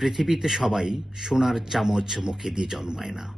পৃথিবীতে সবাই সোনার চামচ মুখে দিয়ে জন্মায় না।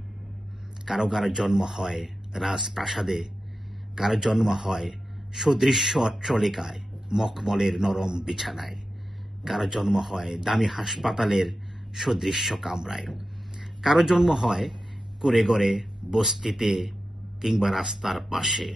কারও কারও জন্ম হয় রাজপ্রাসাদে, কারও জন্ম হয় সুদৃশ্য অট্টলিকায়, মখমলের নরম বিছানায়। কারও জন্ম হয় দামি হাসপাতালের সুদৃশ্য কামরায়। কারও জন্ম হয় করে গড়ে বস্তিতে কিংবা রাস্তার পাশে,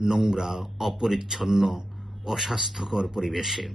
নোংরা, অপরিচ্ছন্ন, অস্বাস্থ্যকর পরিবেশে।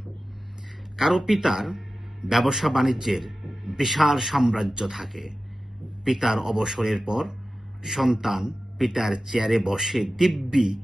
কারও পিতার ব্যবসা বাণিজ্যের বিশাল সাম্রাজ্য থাকে। পিতার অবসরের পর সন্তান পিতার চেয়ারে বসে দিব্যি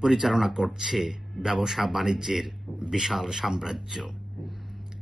পরিচালনা করছে ব্যবসা বাণিজ্যের বিশাল সাম্রাজ্য।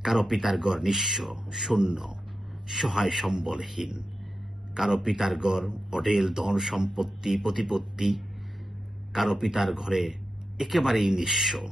কারও পিতার গড় নিঃস্ব, শূন্য, সহায় সম্বলহীন। কারও পিতার গড় অডেল ধন সম্পত্তি, প্রতিপত্তি। কারও পিতার ঘরে একেবারেই নিঃস্ব।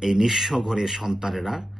এই নিঃস্ব ঘরের সন্তানেরা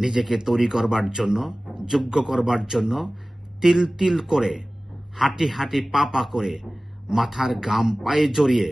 নিজেকে তৈরি করবার জন্য, যোগ্য করবার জন্য তিল তিল করে, হাঁটি হাঁটি পা পা করে মাথার গাম পায়ে জড়িয়ে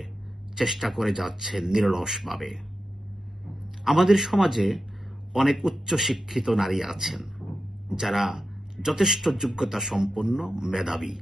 চেষ্টা করে যাচ্ছেন নিরলসভাবে। আমাদের সমাজে অনেক উচ্চ শিক্ষিত নারী আছেন, যারা যথেষ্ট যোগ্যতা সম্পন্ন মেধাবী।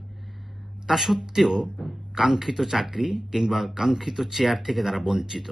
তা সত্ত্বেও কাঙ্ক্ষিত চাকরি কিংবা কাঙ্ক্ষিত চেয়ার থেকে তারা বঞ্চিত।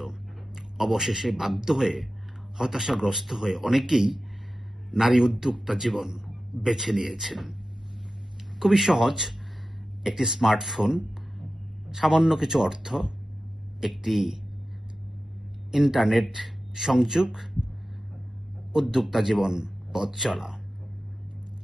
অবশেষে বাধ্য হয়ে হতাশাগ্রস্ত হয়ে অনেকেই নারী উদ্যোক্তা জীবন বেছে নিয়েছেন। খুবই সহজ। একটি স্মার্টফোন, সামান্য কিছু অর্থ, একটি ইন্টারনেট সংযোগ, উদ্যোক্তা জীবন পথ চলা।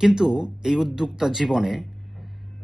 কিন্তু এই উদ্যোক্তা জীবনে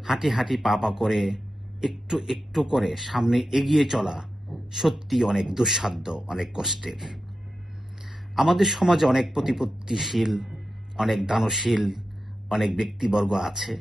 হাঁটি হাঁটি পা পা করে, একটু একটু করে সামনে এগিয়ে চলা সত্যি অনেক দুঃসাধ্য, অনেক কষ্টের। আমাদের সমাজে অনেক প্রতিপত্তিশীল অনেক দানশীল, অনেক ব্যক্তিবর্গ আছে,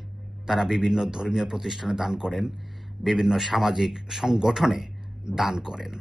তারা বিভিন্ন ধর্মীয় প্রতিষ্ঠানে দান করেন, বিভিন্ন সামাজিক সংগঠনে দান করেন।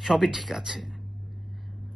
সবই ঠিক আছে।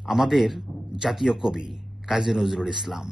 আমাদের জাতীয় কবি কাজী নজরুল ইসলাম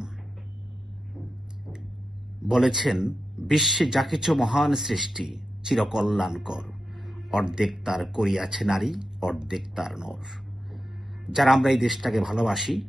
বলেছেন, বিশ্বে যা কিছু মহান সৃষ্টি চিরকল্যাণকর, অর্ধেক তার করিয়াছে নারী, অর্ধেক তার নর। যারা আমরা এই দেশটাকে ভালোবাসি,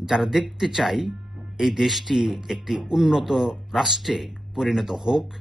যারা দেখতে চাই এই দেশটি একটি উন্নত রাষ্ট্রে পরিণত হোক,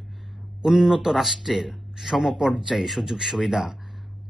উন্নত রাষ্ট্রের সমপর্যায়ে সুযোগ সুবিধা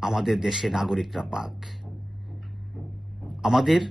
আমাদের দেশে নাগরিকরা পাক। আমাদের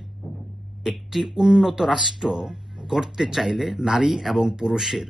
একটি উন্নত রাষ্ট্র করতে চাইলে নারী এবং পুরুষের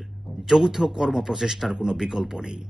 যৌথ কর্ম প্রচেষ্টার কোনো বিকল্প নেই।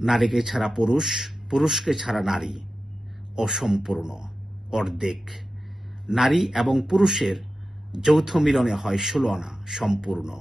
নারীকে ছাড়া পুরুষ, পুরুষকে ছাড়া নারী অসম্পূর্ণ, অর্ধেক। নারী এবং পুরুষের যৌথ মিলনে হয় ষোলো আনা সম্পূর্ণ।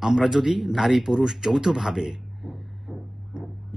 আমরা যদি নারী পুরুষ যৌথভাবে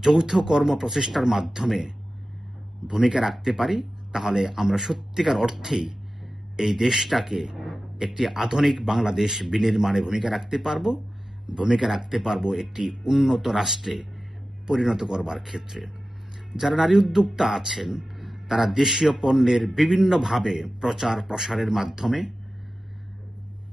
যৌথ কর্ম প্রচেষ্টার মাধ্যমে ভূমিকা রাখতে পারি, তাহলে আমরা সত্যিকার অর্থেই এই দেশটাকে একটি আধুনিক বাংলাদেশ বিনির্মাণে ভূমিকা রাখতে পারব, ভূমিকা রাখতে পারব একটি উন্নত রাষ্ট্রে পরিণত করবার ক্ষেত্রে। যারা নারী উদ্যোক্তা আছেন, তারা দেশীয় পণ্যের বিভিন্নভাবে প্রচার প্রসারের মাধ্যমে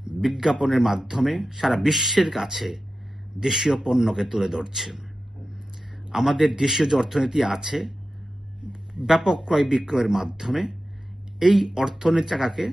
বিজ্ঞাপনের মাধ্যমে সারা বিশ্বের কাছে দেশীয় পণ্যকে তুলে ধরছেন আমাদের দেশীয় যে অর্থনীতি আছে, ব্যাপক ক্রয় বিক্রয়ের মাধ্যমে এই অর্থনীতি চাকাকে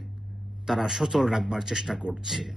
তারা সচল রাখবার চেষ্টা করছে।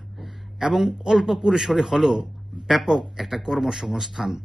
এবং অল্প পরিসরে হলেও ব্যাপক একটা কর্মসংস্থান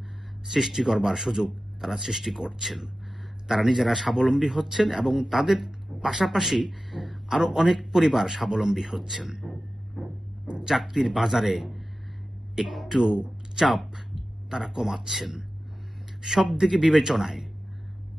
সৃষ্টি করবার সুযোগ তারা সৃষ্টি করছেন। তারা নিজেরা স্বাবলম্বী হচ্ছেন এবং তাদের পাশাপাশি আরও অনেক পরিবার স্বাবলম্বী হচ্ছেন। চাকরির বাজারে একটু চাপ তারা কমাচ্ছেন। সব দিকে বিবেচনায়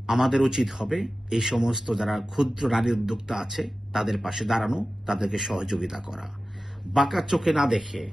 আমাদের উচিত হবে এই সমস্ত যারা ক্ষুদ্র নারী উদ্যোক্তা আছে, তাদের পাশে দাঁড়ানো, তাদেরকে সহযোগিতা করা। বাঁকা চোখে না দেখে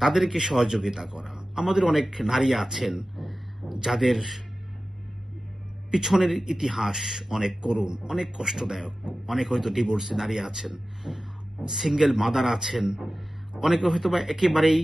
তাদেরকে সহযোগিতা করা। আমাদের অনেক নারী আছেন যাদের পিছনের ইতিহাস অনেক করুণ, অনেক কষ্টদায়ক, অনেক হয়তো ডিভোর্সে নারী আছেন সিঙ্গেল মাদার আছেন অনেকে হয়তো বা একেবারেই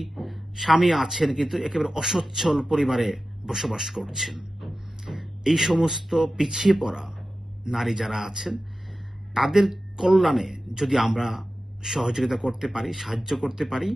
স্বামী আছেন, কিন্তু একেবারে অসচ্ছল পরিবারে বসবাস করছেন। এই সমস্ত পিছিয়ে পড়া নারী যারা আছেন, তাদের কল্যাণে যদি আমরা সহযোগিতা করতে পারি, সাহায্য করতে পারি,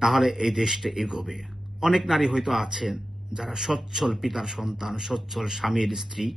তাহলে এই দেশটা এগোবে। অনেক নারী হয়তো আছেন যারা সচ্ছল পিতার সন্তান, সচ্ছল স্বামীর স্ত্রী,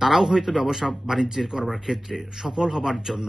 তারাও হয়তো ব্যবসা বাণিজ্যের করবার ক্ষেত্রে সফল হবার জন্য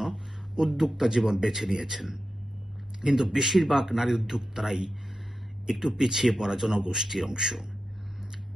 উদ্যোক্তা জীবন বেছে নিয়েছেন। কিন্তু বেশিরভাগ নারী উদ্যোক্তারাই একটু পিছিয়ে পড়া জনগোষ্ঠীর অংশ।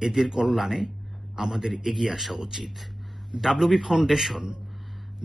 এদের কল্যাণে আমাদের এগিয়ে আসা উচিত। ডাব্লিউবি ফাউন্ডেশন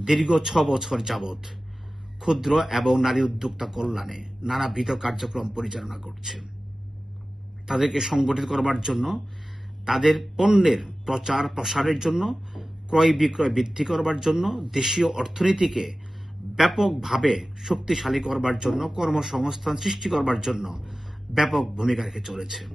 দীর্ঘ ছ বছর যাবৎ ক্ষুদ্র এবং নারী উদ্যোক্তা কল্যাণে নানাবিধ কার্যক্রম পরিচালনা করছে। তাদেরকে সংগঠিত করবার জন্য, তাদের পণ্যের প্রচার প্রসারের জন্য ক্রয় বিক্রয় বৃদ্ধি করবার জন্য দেশীয় অর্থনীতিকে ব্যাপকভাবে শক্তিশালী করবার জন্য, কর্মসংস্থান সৃষ্টি করবার জন্য ব্যাপক ভূমিকা রেখে চলেছে।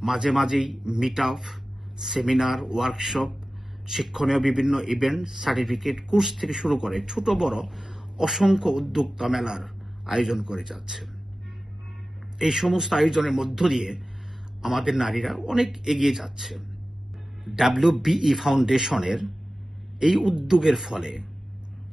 মাঝে মাঝেই মিট আপ সেমিনার ওয়ার্কশপ শিক্ষণীয় বিভিন্ন ইভেন্ট সার্টিফিকেট কোর্স থেকে শুরু করে ছোট বড় অসংখ্য উদ্যোক্তা মেলার আয়োজন করে যাচ্ছে। এই সমস্ত আয়োজনের মধ্য দিয়ে আমাদের নারীরা অনেক এগিয়ে যাচ্ছে। ডাব্লিউবিই ফাউন্ডেশনের এই উদ্যোগের ফলে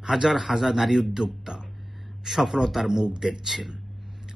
হাজার হাজার নারী উদ্যোক্তা সফলতার মুখ দেখছেন,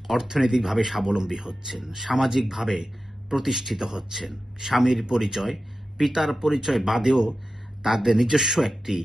অর্থনৈতিকভাবে স্বাবলম্বী হচ্ছেন, সামাজিকভাবে প্রতিষ্ঠিত হচ্ছেন। স্বামীর পরিচয়, পিতার পরিচয় বাদেও তাদের নিজস্ব একটি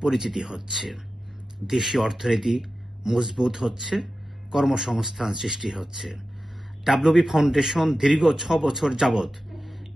পরিচিতি হচ্ছে। দেশীয় অর্থনীতি মজবুত হচ্ছে, কর্মসংস্থান সৃষ্টি হচ্ছে। ডাব্লিউবি ফাউন্ডেশন দীর্ঘ ছ বছর যাবৎ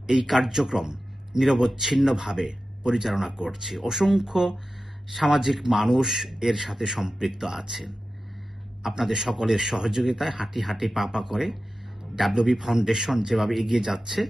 এই কার্যক্রম নিরবচ্ছিন্নভাবে পরিচালনা করছে। অসংখ্য সামাজিক মানুষ এর সাথে সম্পৃক্ত আছেন। আপনাদের সকলের সহযোগিতায় হাঁটি হাঁটি পা পা করে ডাব্লিউবি ফাউন্ডেশন যেভাবে এগিয়ে যাচ্ছে,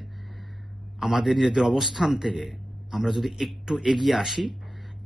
আমাদের নিজেদের অবস্থান থেকে আমরা যদি একটু এগিয়ে আসি,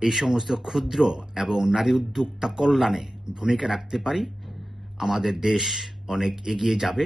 এই সমস্ত ক্ষুদ্র এবং নারী উদ্যোক্তা কল্যাণে ভূমিকা রাখতে পারি, আমাদের দেশ অনেক এগিয়ে যাবে,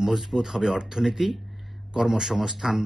মজবুত হবে অর্থনীতি, কর্মসংস্থান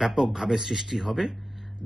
ব্যাপকভাবে সৃষ্টি হবে,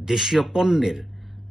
দেশীয় পণ্যের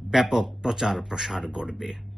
ব্যাপক প্রচার প্রসার ঘটবে।